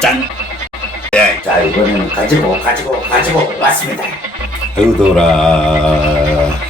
짠! 네, 자 이거는 가지고 가지고 가지고 왔습니다. 아이고 더라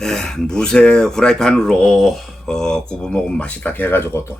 에, 무쇠 후라이팬으로 어, 구워 먹으면 맛있다 해가지고 또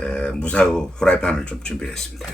에, 무쇠 후라이팬을 좀 준비했습니다.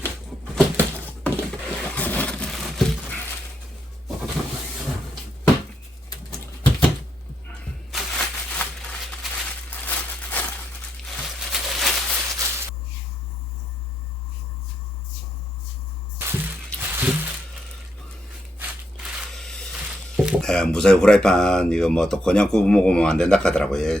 에, 무쇠 후라이팬 이거 뭐 또 그냥 구워 먹으면 안 된다 하더라고요.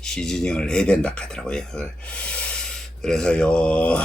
시즈닝을 해야 된다 하더라고요. 그래서 요 어,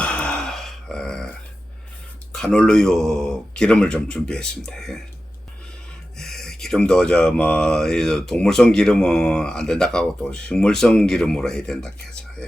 카놀루유 기름을 좀 준비했습니다. 예. 에, 기름도 저 뭐 동물성 기름은 안 된다 하고 또 식물성 기름으로 해야 된다 해서 예.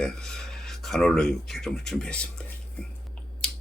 에, 카놀루유 기름을 준비했습니다.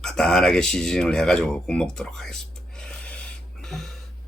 간단하게 시즈닝을 해가지고 구워 먹도록 하겠습니다.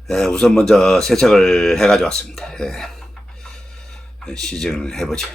예, 우선 먼저 세척을 해가지고 왔습니다. 예. 시즌을 해보죠.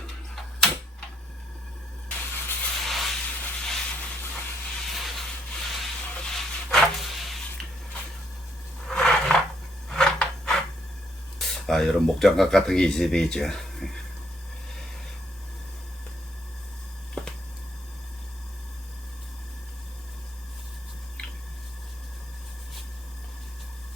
아, 이런 목장갑 같은 게 있어야 되겠죠.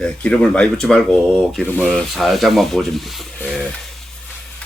예, 기름을 많이 붓지 말고 기름을 살짝만 부어주면 됩니다. 예.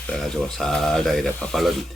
그래가지고 살짝 이렇게 됩니다.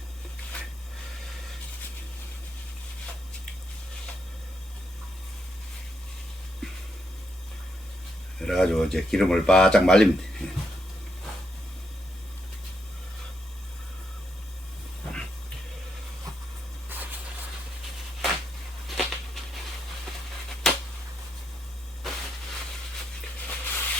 그래가지고 이제 기름을 바짝 말리면 돼.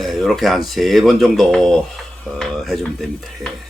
네, 이렇게 한 세 번 정도 어, 해주면 됩니다. 예.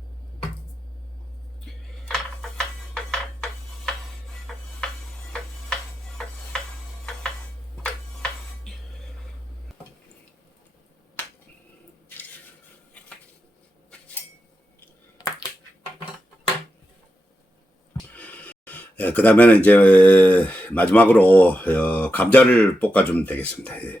예, 그 다음에는 이제 마지막으로 어, 감자를 볶아주면 되겠습니다. 예.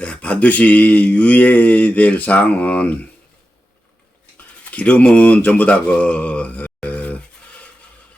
예, 반드시 유의해야 될 사항은 기름은 전부 다 그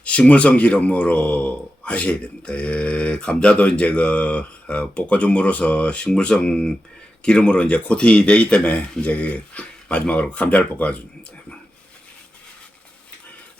식물성 기름으로 하셔야 됩니다. 예, 감자도 이제 그 어, 볶아줌으로써 식물성 기름으로 이제 코팅이 되기 때문에 이제 그 마지막으로 감자를 볶아줍니다.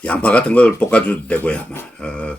양파 같은 걸 볶아줘도 되고요. 어,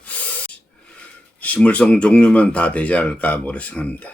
식물성 종류면 다 되지 않을까 모르 생각합니다.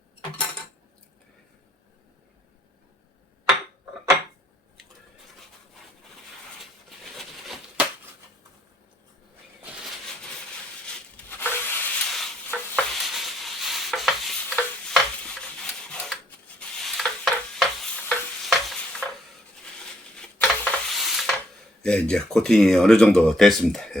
예, 이제 코팅이 어느 정도 됐습니다. 예.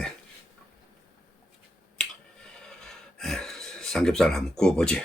예, 삼겹살 한번 구워보지.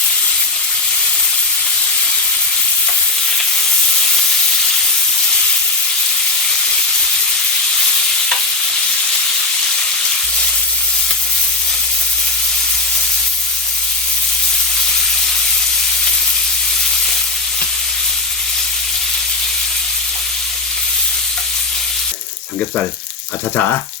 삼겹살 아차차.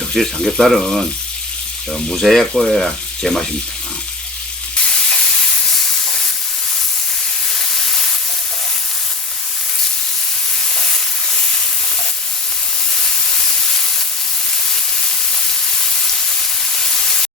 역시 삼겹살은 어, 무쇠에 구워야 제맛입니다.